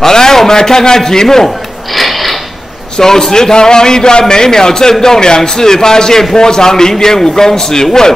好，来，我们来看看题目。手持弹簧一端，每秒振动两次，发现波长零点五公尺。问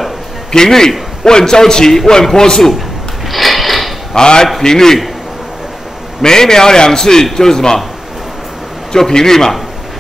频率，问周期，问波速。好，频率，每秒两次就是什么？就频率嘛。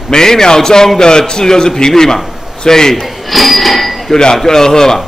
每一秒钟的次就是频率嘛，所以就这样，就二赫嘛，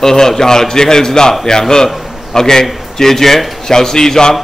二赫就好了，直接看就知道两赫。OK，解决，小事一桩，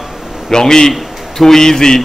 容易，too easy。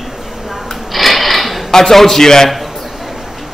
啊，周期呢？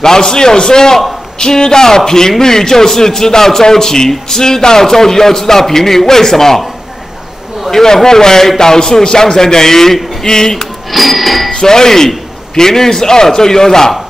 老师有说，知道频率就是知道周期，知道周期就知道频率，为什么？因为互为导数相乘等于一，所以频率是二，周期多少？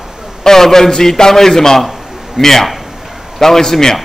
二分之一，单位是什么？秒，单位是秒，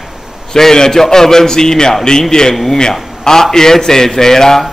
所以呢，就二分之一秒，零点五秒啊，也解决啦，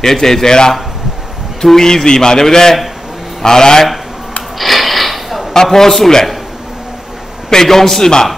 也解决啦，too easy 嘛，对不对？好来，啊，坡数嘞，背公式嘛，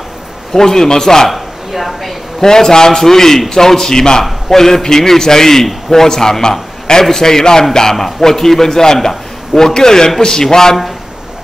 坡数怎么算？坡长除以周期嘛，或者是频率乘以坡长嘛，F 乘以兰达嘛，或 T 分之兰达。我个人不喜欢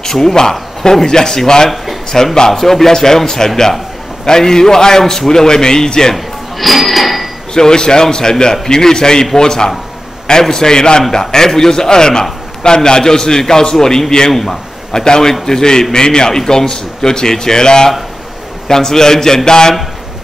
除法。我比较喜欢乘法，所以我比较喜欢用乘的。那你如果爱用除的，我也没意见。所以我喜欢用乘的，频率乘以波长，F 乘以 lambda，F 就是二嘛，lambda 就是告诉我零点五嘛，啊，单位就是每秒一公尺，就解决了。这样是不是很简单？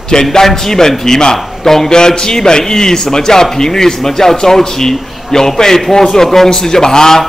简单基本题嘛，懂得基本意义，什么叫频率，什么叫周期，有被波数的公式就把它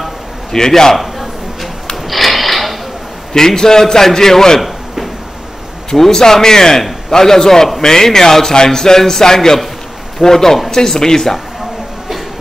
解决掉。停车暂借问，图上面它叫做每秒产生三个波动，这是什么意思啊？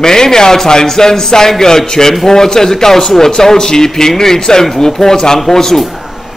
每秒产生三个全波，这是告诉我周期、频率、振幅、波长、波速。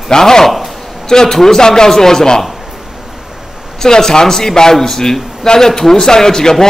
然后这个图上告诉我什么？这个长是一百五十，那这图上有几个波？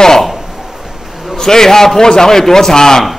所以它的波长会有多长？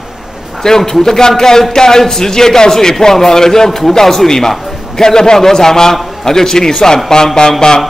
这用图，这刚刚刚才直接告诉你波长多长，这用图告诉你嘛？你看这波长多长吗？然后就请你算，帮帮帮，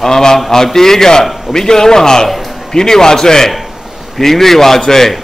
好好好，好，第一个我们一个个问好了，频率瓦最，频率瓦坠，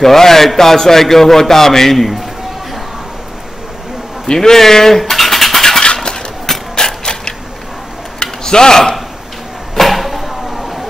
可爱大帅哥或大美女，频率十二，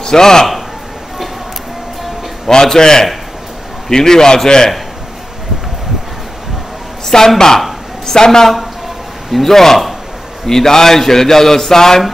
十二，瓦坠。频率瓦锥，三吧，三吗？请坐，你答案选的叫做三。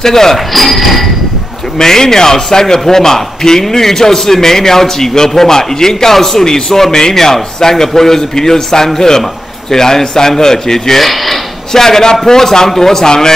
这个就每秒三个坡嘛，频率就是每秒几个坡嘛，已经告诉你说每秒三个坡就是频率就是三克嘛，所以答案是三克解决。下一个它坡长多长呢？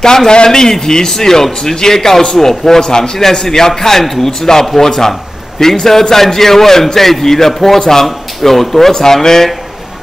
刚才的例题是有直接告诉我坡长，现在是你要看图知道坡长。停车站借问这一题的坡长有多长呢？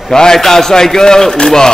可爱大帅哥五宝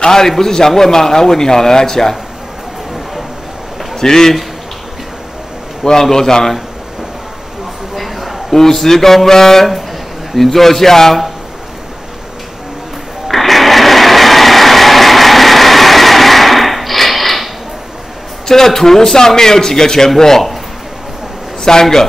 啊，你不是想问吗？来问你好了，来起来，起立。坡长多长呢？五十公分，你坐下。这个图上面有几个全坡？三个，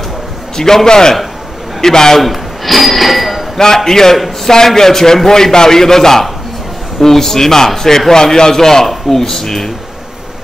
几公分？一百五。那一个三个全坡一百五，一个多少？五十嘛，所以坡长就叫做五十。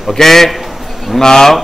OK，好。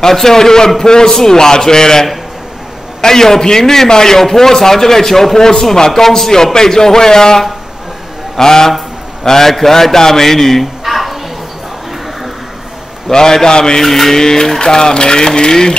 那最后就问坡数瓦锥嘞？那有频率嘛？有坡长就可以求坡数嘛？公式有背就会啊。啊，来，可爱大美女。可爱大美女，大美女，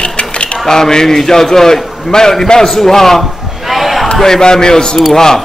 大美女叫做你班有你班有十五号吗？没有。贵班没有十五号，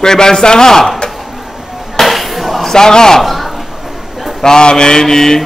贵班三号，三号，大美女，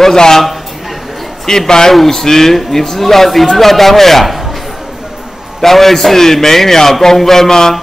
多少？一百五十，你知道你知道单位啊？单位是每秒公分吗？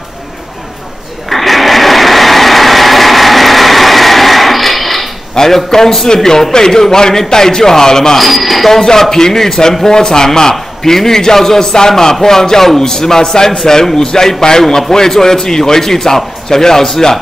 啊，就公式表背，就往里面带就好了嘛。公式要频率乘波长嘛，频率叫做三嘛，波长叫五十嘛，三乘五十加一百五嘛。不会做就自己回去找小学老师啊。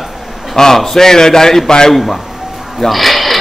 啊，所以呢，大概一百五嘛，这样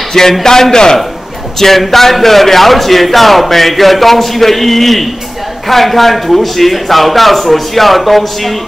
简单的简单的了解到每个东西的意义，看看图形，找到所需要的东西，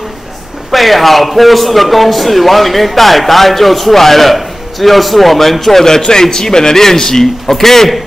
背好坡数的公式，往里面带，答案就出来了。这就是我们做的最基本的练习，OK。